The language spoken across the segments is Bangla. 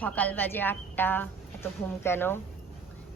সকাল বাজে আটটা। এত ঘুম কেন?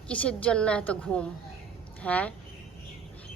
কিসের জন্য এত ঘুম? হ্যাঁ?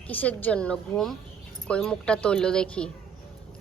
কিসের জন্য ঘুম? কই মুখটা তুললো দেখি।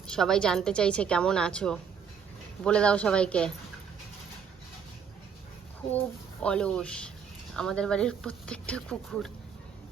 সবাই জানতে চাইছে কেমন আছো। বলে দাও সবাইকে। খুব অলস। আমাদের বাড়ির প্রত্যেকটা কুকুর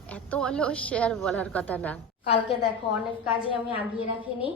এত অলস সে আর বলার কথা না। কালকে দেখো অনেক কাজে আমি আগিয়ে রাখিনি।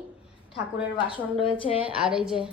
ঠাকুরের বাসন রয়েছে আর এই যে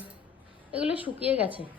এগুলো শুকিয়ে গেছে।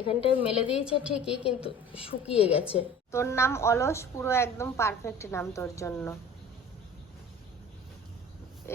এখানটায় মেলে দিয়েছে ঠিকই কিন্তু শুকিয়ে গেছে। তোর নাম অলস পুরো একদম পারফেক্ট নাম তোর জন্য।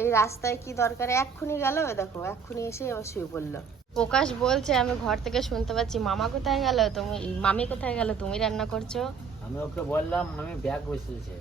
এই রাস্তায় কি দরকার? এক্ষুনি গেল? দেখো এক্ষুনি এসে আবার শুয়ে পড়ল। প্রকাশ বলছে আমি ঘর থেকে শুনতে পাচ্ছি মামা কোথায় গেল? তুমি মামি কোথায় গেল? তুমি রান্না করছ? আমি ওকে বললাম আমি ব্যাগ বসেছে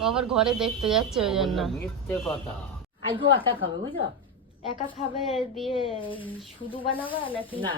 ও আবার ঘরে দেখতে যাচ্ছে ওই জন্য। মিথ্যে কথা। আজকে আশা খাবে বুঝছ? একা খাবে দিয়ে শুধু বানাবা নাকি না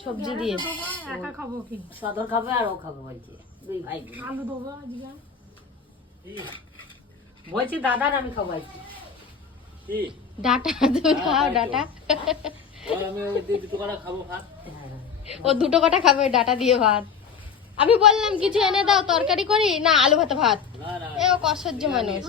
সবজি দিয়ে। সদর খাবে আর ও খাবে বলছে দুই ভাই। আলু দেবো আজকে। বলছি দাদা আমি খাওয়াইছি ডাটা তুমি খাও ডাটা। দুটো করে খাব ভাত? ও দুটো কটা খাবে ডাটা দিয়ে ভাত। আমি বললাম কিছু এনে দাও তরকারি করি? না আলু ভাতে ভাত। না না। এ ও অসহ্য মানুষ।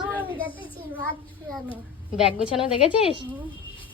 ব্যাগ গুছানো দেখেছিস?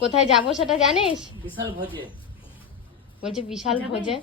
কোথায় যাব সেটা জানিস? বিশাল ভোজে। বলছে বিশাল ভোজে।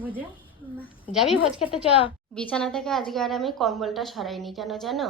ভোজে? যাবি ভোজ খেতে? চ। বিছানা থেকে আজকে আর আমি কম্বলটা সরাইনি কেন জানো?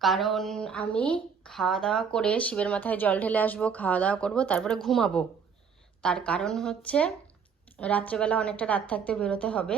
কারণ আমি খাওয়া দাওয়া করে শিবের মাথায় জল ঢেলে আসব খাওয়া দাওয়া করব তারপরে ঘুমাবো। তার কারণ হচ্ছে রাত্রেবেলা অনেকটা রাত থাকতে বেরোতে হবে।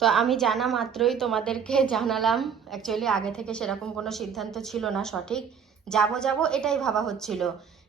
তো আমি জানা মাত্রই তোমাদেরকে জানালাম অ্যাকচুয়ালি আগে থেকে সেরকম কোনো সিদ্ধান্ত ছিল না সঠিক। যাব যাব এটাই ভাবা হচ্ছিল।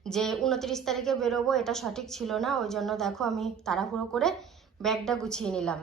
যে উনত্রিশ তারিখে বেরোবো এটা সঠিক ছিল না ওই জন্য দেখো আমি তাড়াহুড়ো করে ব্যাগটা গুছিয়ে নিলাম।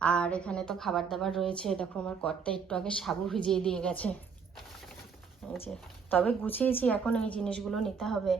আর এখানে তো খাবার দাবার রয়েছে। দেখো আমার কর্তা একটু আগে সাবু ভিজিয়ে দিয়ে গেছে। এই যে, তবে গুছিয়েছি, এখন এই জিনিসগুলো নিতে হবে।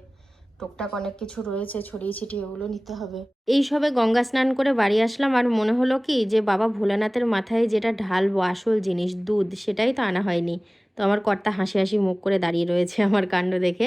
টুকটাক অনেক কিছু রয়েছে, ছড়িয়ে ছিটিয়ে ওগুলো নিতে হবে। এই সবে গঙ্গা স্নান করে বাড়ি আসলাম। আর মনে হলো কি, যে বাবা ভোলানাথের মাথায় যেটা ঢালবো, আসল জিনিস, দুধ, সেটাই তো আনা হয়নি। তো আমার কর্তা হাসি হাসি মুখ করে দাঁড়িয়ে রয়েছে আমার কাণ্ড দেখে।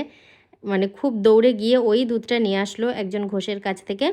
মানে খুব দৌড়ে গিয়ে ওই দুধটা নিয়ে আসলো একজন ঘোষের কাছ থেকে।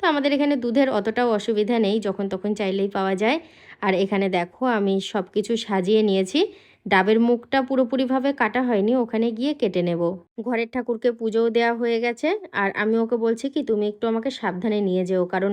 তো আমাদের এখানে দুধের অতটাও অসুবিধা নেই, যখন তখন চাইলেই পাওয়া যায়। আর এখানে দেখো, আমি সব কিছু সাজিয়ে নিয়েছি। ডাবের মুখটা পুরোপুরিভাবে কাটা হয়নি, ওখানে গিয়ে কেটে নেব। ঘরের ঠাকুরকে পুজোও দেওয়া হয়ে গেছে। আর আমি ওকে বলছি কি, তুমি একটু আমাকে সাবধানে নিয়ে যেও, কারণ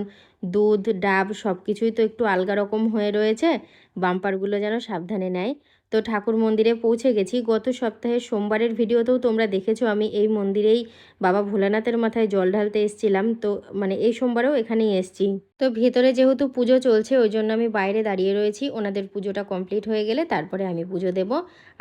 দুধ, ডাব সব কিছুই তো একটু আলগা রকম হয়ে রয়েছে। বাম্পারগুলো যেন সাবধানে নেয়। তো ঠাকুর মন্দিরে পৌঁছে গেছি। গত সপ্তাহে সোমবারের ভিডিওতেও তোমরা দেখেছ, আমি এই মন্দিরেই বাবা ভোলানাথের মাথায় জল ঢালতে এসেছিলাম। তো মানে এই সোমবারেও এখানেই এসেছি। তো ভেতরে যেহেতু পুজো চলছে, ওই জন্য আমি বাইরে দাঁড়িয়ে রয়েছি। ওনাদের পুজোটা কমপ্লিট হয়ে গেলে তারপরে আমি পুজো দেব।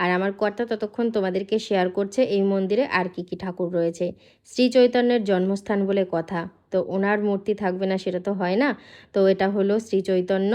আর আমার কর্তা ততক্ষণ তোমাদেরকে শেয়ার করছে এই মন্দিরে আর কি কি ঠাকুর রয়েছে। শ্রী চৈতন্যের জন্মস্থান বলে কথা। তো ওনার মূর্তি থাকবে না, সেটা তো হয় না। তো এটা হলো শ্রী চৈতন্য।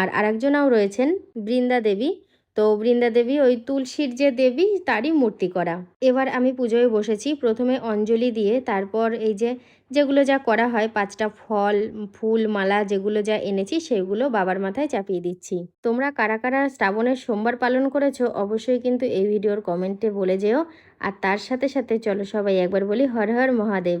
আর আরেকজনাও রয়েছেন, বৃন্দা দেবী। তো বৃন্দা দেবী, ওই তুলসীর যে দেবী, তারই মূর্তি করা। এবার আমি পুজোয় বসেছি, প্রথমে অঞ্জলি দিয়ে, তারপর এই যে যেগুলো যা করা হয়, পাঁচটা ফল, ফুল, মালা যেগুলো যা এনেছি, সেগুলো বাবার মাথায় চাপিয়ে দিচ্ছি। তোমরা কারা কারা শ্রাবণের সোমবার পালন করেছ, অবশ্যই কিন্তু এই ভিডিওর কমেন্টে বলে যেও। আর তার সাথে সাথে চলো সবাই একবার বলি, হর হর মহাদেব।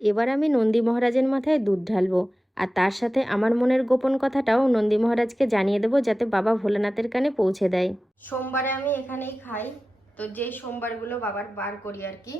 এবার আমি নন্দী মহারাজের মাথায় দুধ ঢালবো। আর তার সাথে আমার মনের গোপন কথাটাও নন্দী মহারাজকে জানিয়ে দেবো যাতে বাবা ভোলানাথের কানে পৌঁছে দেয়। সোমবারে আমি এখানেই খাই। তো যেই সোমবারগুলো বাবার বার করি আর কি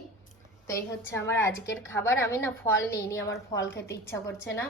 তো এই হচ্ছে আমার আজকের খাবার। আমি না ফল নিইনি, আমার ফল খেতে ইচ্ছা করছে না।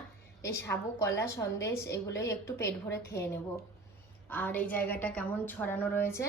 এই সাবু, কলা, সন্দেশ, এগুলোই একটু পেট ভরে খেয়ে নেব। আর এই জায়গাটা কেমন ছড়ানো রয়েছে।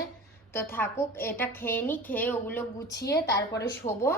তো থাকুক, এটা খেয়ে নি, খেয়ে ওগুলো গুছিয়ে তারপরে শোবো।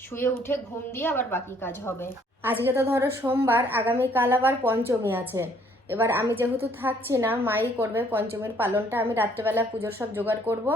শুয়ে উঠে ঘুম দিয়ে আবার বাকি কাজ হবে। আজকে তো ধরো সোমবার, আগামীকাল আবার পঞ্চমী আছে। এবার আমি যেহেতু থাকছি না, মাই করবে পঞ্চমীর পালনটা, আমি রাত্রেবেলা পুজোর সব জোগাড় করব।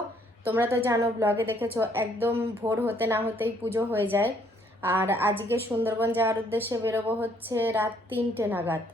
তোমরা তো জানো ব্লগে দেখেছ, একদম ভোর হতে না হতেই পুজো হয়ে যায়। আর আজকে সুন্দরবন যাওয়ার উদ্দেশ্যে বেরোবো হচ্ছে রাত তিনটে নাগাদ।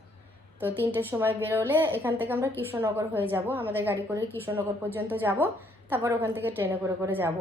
তো তিনটের সময় বেরোলে এখান থেকে আমরা কৃষ্ণনগর হয়ে যাব। আমাদের গাড়ি করে কৃষ্ণনগর পর্যন্ত যাব। তারপর ওখান থেকে ট্রেনে করে করে যাব।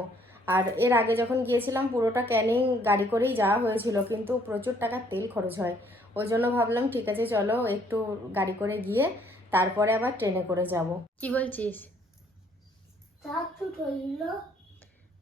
আর এর আগে যখন গিয়েছিলাম পুরোটা ক্যানিং গাড়ি করেই যাওয়া হয়েছিল কিন্তু প্রচুর টাকার তেল খরচ হয়। ওই জন্য ভাবলাম ঠিক আছে চলো একটু গাড়ি করে গিয়ে তারপরে আবার ট্রেনে করে যাব। কি বলছিস?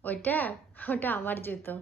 ওইটা? ওটা আমার জুতো।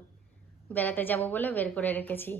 বেড়াতে যাব বলে বের করে রেখেছি।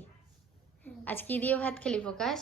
আজ কি দিয়ে ভাত খেলি প্রকাশ?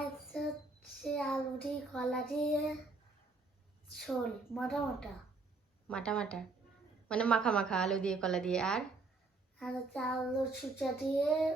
আচ্ছা আলু দিয়ে কলা দিয়ে মোটা মোটা। মাটা মাটা। মানে মাখা মাখা আলু দিয়ে কলা দিয়ে আর? আর আলু সুচা দিয়ে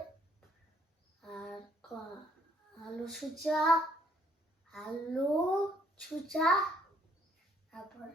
আর ক- আলু সুচা আলু সুচা তারপর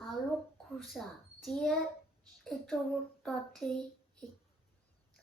আলু খোসা দিয়ে একটু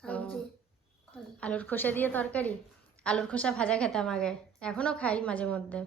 কলা। আলুর খোসা দিয়ে তরকারি? আলুর খোসা ভাজা খেতাম আগে এখনও খাই মাঝে মধ্যে।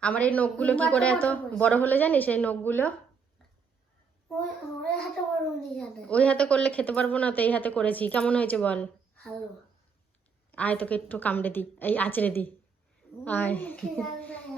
আমার এই নখগুলো কি করে এত বড় হলো জানিস? এই নখগুলো ওই হাতে করলে খেতে পারব না তো এই হাতে করেছি। কেমন হয়েছে বল? আয় তোকে একটু কামড়ে দি এই আঁচড়ে দি আয়।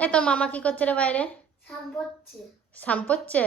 এ তো মামা কি করছে রে বাইরে? সাম্পচ্ছে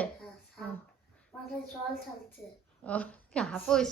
হ্যাঁ ও হাপুস।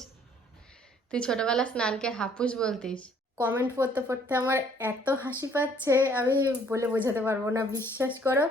তুই ছোটবেলা স্নানকে হাপুস বলতিস। কমেন্ট পড়তে পড়তে আমার এত হাসি পাচ্ছে আমি বলে বোঝাতে পারব না। বিশ্বাস করো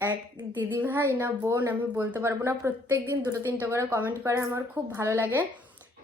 এক দিদি ভাই না বোন, আমি বলতে পারব না, প্রত্যেক দিন দুটো তিনটে করে কমেন্ট করে, আমার খুব ভালো লাগে।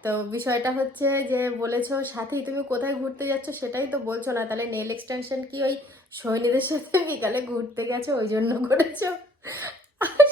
তো বিষয়টা হচ্ছে যে বলেছ, সাথী, তুমি কোথায় ঘুরতে যাচ্ছ সেটাই তো বলছো না, তাহলে নেল এক্সটেনশন কি ওই সৈনীদের সাথে বিকালে ঘুরতে গেছো, ওই জন্য করেছ?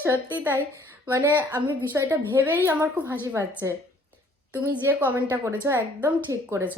সত্যি তাই মানে আমি বিষয়টা ভেবেই আমার খুব হাসি পাচ্ছে। তুমি যে কমেন্টটা করেছ, একদম ঠিক করেছ।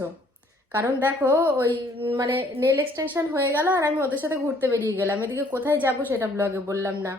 কারণ দেখো, ওই মানে নেল এক্সটেনশন হয়ে গেল আর আমি ওদের সাথে ঘুরতে বেরিয়ে গেলাম। এদিকে কোথায় যাব সেটা ব্লগে বললাম না।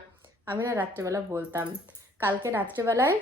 আমি না রাত্রেবেলা বলতাম। কালকে রাত্রেবেলায়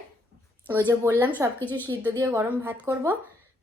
ওই যে বললাম সব কিছু সিদ্ধ দিয়ে গরম ভাত করব।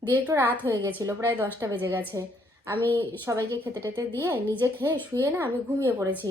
দিয়ে একটু রাত হয়ে গেছিল, প্রায় দশটা বেজে গেছে। আমি সবাইকে খেতে টেতে দিয়ে নিজে খেয়ে শুয়ে না আমি ঘুমিয়ে পড়েছি।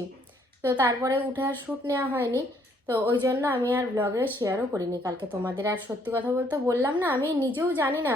তো তারপরে উঠে আর শ্যুট নেওয়া হয়নি। তো ওই জন্য আমি আর ব্লগে শেয়ারও করিনি কালকে তোমাদের। আর সত্যি কথা বলতে বললাম না, আমি নিজেও জানি না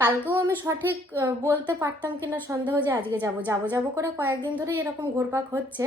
কালকেও আমি সঠিক বলতে পারতাম কিনা সন্দেহ যে আজকে যাব। যাব যাব করে কয়েকদিন ধরেই এরকম ঘোরপাক হচ্ছে।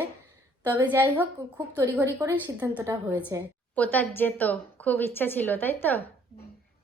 তবে যাই হোক খুব তড়িঘড়ি করেই সিদ্ধান্তটা হয়েছে। পোতার যেত খুব ইচ্ছা ছিল তাই তো?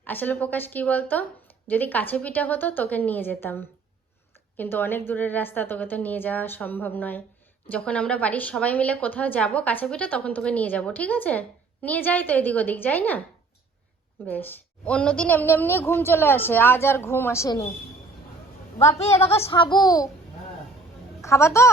আসলে প্রকাশ কি বলতো? যদি কাছে পিঠা হতো তোকে নিয়ে যেতাম। কিন্তু অনেক দূরের রাস্তা তোকে তো নিয়ে যাওয়া সম্ভব নয়। যখন আমরা বাড়ির সবাই মিলে কোথাও যাব কাছে পিঠে তখন তোকে নিয়ে যাব ঠিক আছে? নিয়ে যাই তো এদিক ওদিক যাই না? বেশ। অন্যদিন এমনি এমনি ঘুম চলে আসে আজ আর ঘুম আসেনি। বাপি এ দেখো সাবু। খাবা তো?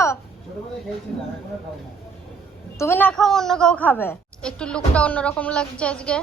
তুমি না খাও অন্য কেউ খাবে। একটু লুকটা অন্যরকম লাগছে আজকে।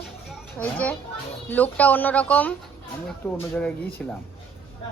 ওই যে লুকটা অন্যরকম। আমি একটু অন্য জায়গায় গিয়েছিলাম।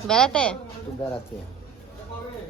বেড়াতে? বেড়াতে।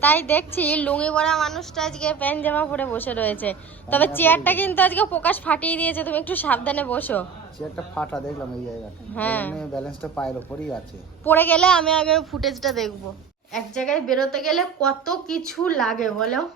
তাই দেখছি লুঙ্গি পরা মানুষটা আজকে প্যান্ট জামা পরে বসে রয়েছে। তবে চেয়ারটা কিন্তু আজকে প্রকাশ ফাটিয়ে দিয়েছে তুমি একটু সাবধানে বসো। চেয়ারটা ফাটা দেখলাম এই জায়গাটা। হ্যাঁ। ব্যালেন্সটা পায়ের ওপরই আছে। পড়ে গেলে আমি আগে ফুটেজটা দেখব। এক জায়গায় বেরোতে গেলে কত কিছু লাগে বলো?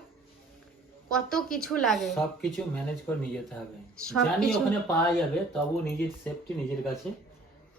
কত কিছু লাগে। সবকিছু ম্যানেজ করে নিয়ে যেতে হবে। জানি ওখানে পাওয়া যাবে তবু নিজের সেফটি নিজের কাছে।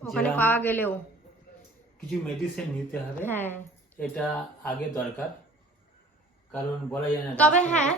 ওখানে পাওয়া গেলেও। কিছু মেডিসিন নিতে হবে। হ্যাঁ। এটা আগে দরকার কারণ বলা যায় না তবে হ্যাঁ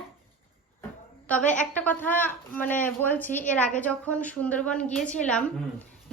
তবে একটা কথা মানে বলছি এর আগে যখন সুন্দরবন গিয়েছিলাম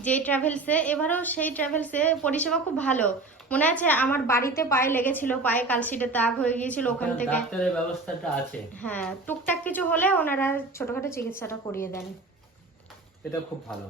যে ট্রাভেলসে এবারেও সেই ট্রাভেলসে পরিষেবা খুব ভালো। মনে আছে আমার বাড়িতে পায়ে লেগেছিল পায়ে কালশিটে দাগ হয়ে গিয়েছিল ওখান থেকে। ডাক্তারের ব্যবস্থাটা আছে। হ্যাঁ টুকটাক কিছু হলে ওনারা ছোটখাটো চিকিৎসাটা করিয়ে দেন। এটা খুব ভালো।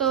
তো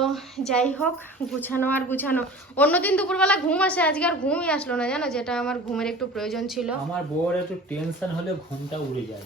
যাই হোক গুছানো আর গুছানো। অন্যদিন দুপুরবেলা ঘুম আসে আজকে আর ঘুমই আসলো না জানো? যেটা আমার ঘুমের একটু প্রয়োজন ছিল। আমার বউর একটু টেনশন হলে ঘুমটা উড়ে যায়।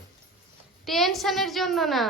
টেনশনের জন্য না।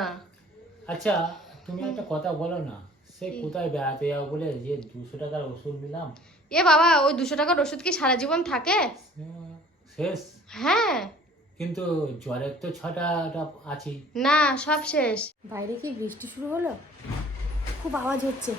আচ্ছা তুমি একটা কথা বলো না সে কোথায় বেড়াতে যাও বলে যে দুশো টাকার ওষুধ নিলাম? এ বাবা ওই দুশো টাকার ওষুধ কি সারা জীবন থাকে? শেষ? হ্যাঁ। কিন্তু জ্বরের তো ছটা আছে না সব শেষ। বাইরে কি বৃষ্টি শুরু হলো? খুব আওয়াজ হচ্ছে।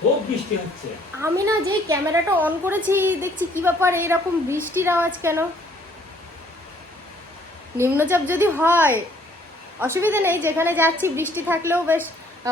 খুব বৃষ্টি হচ্ছে। আমি না যেই ক্যামেরাটা অন করেছি দেখছি কি ব্যাপার এরকম বৃষ্টির আওয়াজ কেন? নিম্নচাপ যদি হয় অসুবিধা নেই যেখানে যাচ্ছি বৃষ্টি থাকলেও বেশ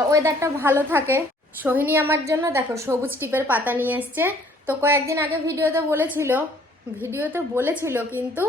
ওয়েদারটা ভালো থাকে। সোহিনী আমার জন্য দেখো সবুজ টিপের পাতা নিয়ে এসছে। তো কয়েকদিন আগে ভিডিওতে বলেছিল ভিডিওতে বলেছিল কিন্তু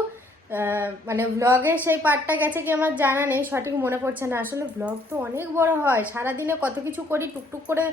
মানে ব্লগে সেই পার্টটা গেছে কি আমার জানা নেই, সঠিক মনে পড়ছে না। আসলে ব্লগ তো অনেক বড় হয়। সারাদিনে কত কিছু করি, টুকটুক করে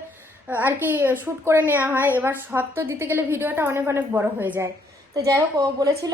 আর কি শ্যুট করে নেওয়া হয়। এবার সব তো দিতে গেলে ভিডিওটা অনেক অনেক বড় হয়ে যায়। তো যাই হোক, ও বলেছিল,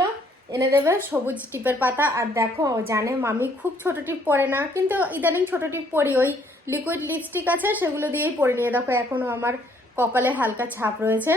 এনে দেবে সবুজ টিপের পাতা। আর দেখো জানে মামি খুব ছোট টিপ পরে না, কিন্তু ইদানিং ছোট টিপ পরি। ওই লিকুইড লিপস্টিক আছে, সেগুলো দিয়েই পরে নিয়ে। দেখো, এখনও আমার কপালে হালকা ছাপ রয়েছে।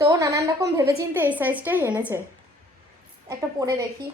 তো নানান রকম ভেবেচিন্তে এই সাইজটাই এনেছে। একটা পরে দেখি।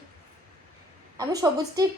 আমি সবুজ টিপ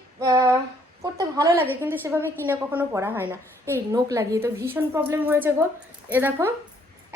পরতে ভালো লাগে কিন্তু সেভাবে কিনে কখনো পরা হয় না। এই নোক লাগিয়ে তো ভীষণ প্রবলেম হয়েছে গো। এ দেখো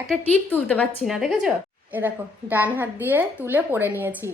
একটা টিপ তুলতে পারছি না দেখেছ? এ দেখো ডান হাত দিয়ে তুলে পরে নিয়েছি।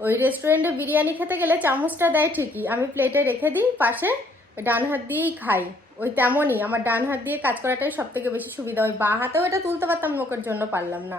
ওই রেস্টুরেন্টে বিরিয়ানি খেতে গেলে চামচটা দেয় ঠিকই আমি প্লেটে রেখে দিই পাশে ডান হাত দিয়েই খাই। ওই তেমনই আমার ডান হাত দিয়ে কাজ করাটাই সব থেকে বেশি সুবিধা। ওই বা হাতেও এটা তুলতে পারতাম লোকের জন্য পারলাম না।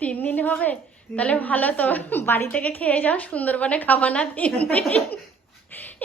তিন দিন হবে? তাহলে ভালো তো। বাড়ি থেকে খেয়ে যাও সুন্দরবনে খাবা না দিন।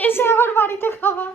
এসে আবার বাড়িতে খাবা।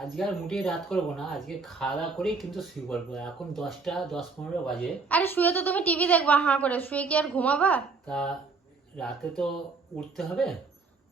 আজকে আর মোটেই রাত করব না আজকে খাওয়া করেই কিন্তু শুয়ে পড়ব। এখন দশটা দশ পনেরো বাজে। আরে শুয়ে তো তুমি টিভি দেখবা হাঁ করে। শুয়ে কি আর ঘুমাবা? তা রাতে তো উঠতে হবে।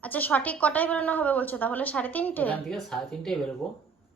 আচ্ছা সঠিক কটায় বেরোনো হবে বলছো? তাহলে সাড়ে তিনটে? এখান থেকে সাড়ে তিনটেই বেরোবো।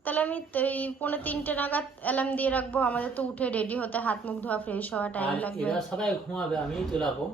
তাহলে আমি এই পৌনে তিনটে নাগাদ অ্যালার্ম দিয়ে রাখব। আমাদের তো উঠে রেডি হতে হাত মুখ ধোয়া ফ্রেশ হওয়া টাইম আর লাগবে। এরা সবাই ঘুমাবে আমিই তোলাবো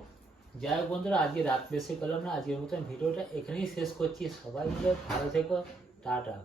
যাই হোক বন্ধুরা আজকে রাত বেশি করলাম না আজকের মতন ভিডিওটা এখানেই শেষ করছি। সবাই মিলে ভালো থেকো টাটা।